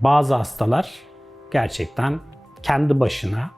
bazı hastalar gerçekten kendi başına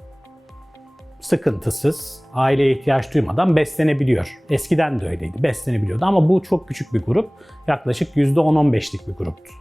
sıkıntısız, aileye ihtiyaç duymadan beslenebiliyor. Eskiden de öyleydi, beslenebiliyordu ama bu çok küçük bir grup. Yaklaşık %10-15'lik bir gruptu.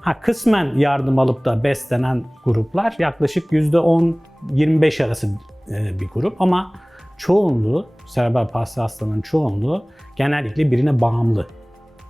Ha, kısmen yardım alıp da beslenen gruplar yaklaşık %10-25 arası e, bir grup ama çoğunluğu, serebral palsi hastalığının çoğunluğu genellikle birine bağımlı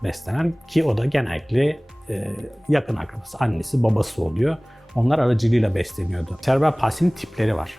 beslenen ki o da genellikle e, yakın akrabası, annesi, babası oluyor. Onlar aracılığıyla besleniyordu. Serebral palsinin tipleri var.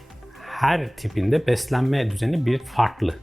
Her tipinde beslenme düzeni bir farklı.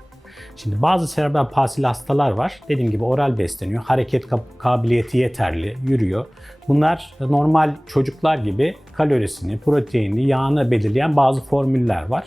Şimdi bazı serebral palsili hastalar var. Dediğim gibi oral besleniyor. Hareket kabiliyeti yeterli, yürüyor. Bunlar normal çocuklar gibi kalorisini, proteinini, yağını belirleyen bazı formüller var.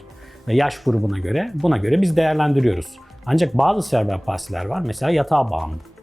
Yaş grubuna göre, buna göre biz değerlendiriyoruz. Ancak bazı serebral palsiler var. Mesela yatağa bağımlı.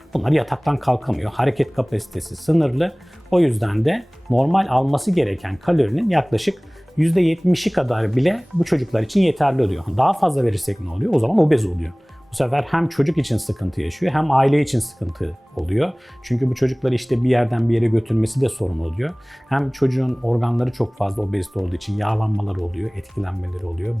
Bunlar yataktan kalkamıyor. Hareket kapasitesi sınırlı. O yüzden de normal alması gereken kalorinin yaklaşık %70'i kadar bile bu çocuklar için yeterli oluyor. Daha fazla verirsek ne oluyor? O zaman obez oluyor. Bu sefer hem çocuk için sıkıntı yaşıyor hem aile için sıkıntı oluyor. Çünkü bu çocukları işte bir yerden bir yere götürmesi de sorun oluyor. Hem çocuğun organları çok fazla obezite olduğu için yağlanmalar oluyor, etkilenmeleri oluyor.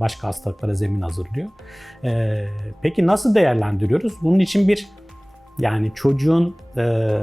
Başka hastalıklara zemin hazırlıyor. Ee, peki nasıl değerlendiriyoruz? Bunun için bir yani çocuğun e,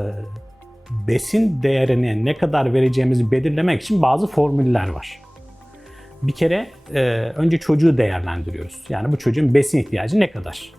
besin değerini ne kadar vereceğimizi belirlemek için bazı formüller var. Bir kere e, önce çocuğu değerlendiriyoruz. Yani bu çocuğun besin ihtiyacı ne kadar?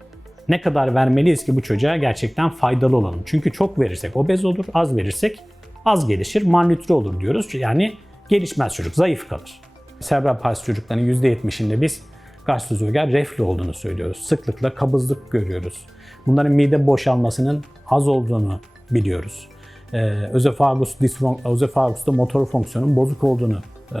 Ne kadar vermeliyiz ki bu çocuğa gerçekten faydalı olalım? Çünkü çok verirsek obez olur, az verirsek az gelişir, malnütre olur diyoruz. Yani gelişmez çocuk, zayıf kalır. Serebral palsi çocukların %70'inde biz gastrozogal reflü olduğunu söylüyoruz. Sıklıkla kabızlık görüyoruz. Bunların mide boşalmasının az olduğunu biliyoruz. Ee, özofagus, disfon- özofagusta motor fonksiyonun bozuk olduğunu e,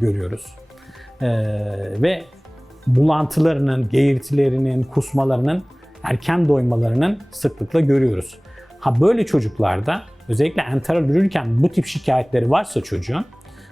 görüyoruz. Ee, ve bulantılarının, geğirtilerinin, kusmalarının, erken doymalarının sıklıkla görüyoruz. Ha böyle çocuklarda özellikle enteral yürürken bu tip şikayetleri varsa çocuğun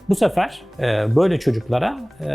bu sefer e, böyle çocuklara e,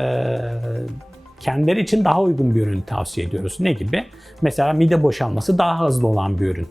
kendileri için daha uygun bir ürün tavsiye ediyoruz. Ne gibi? Mesela mide boşalması daha hızlı olan bir ürün.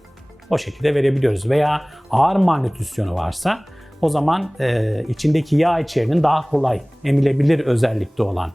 O şekilde verebiliyoruz. Veya ağır malnütrisyonu varsa o zaman e, içindeki yağ içeriğinin daha kolay emilebilir özellikte olan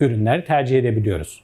ürünleri tercih edebiliyoruz.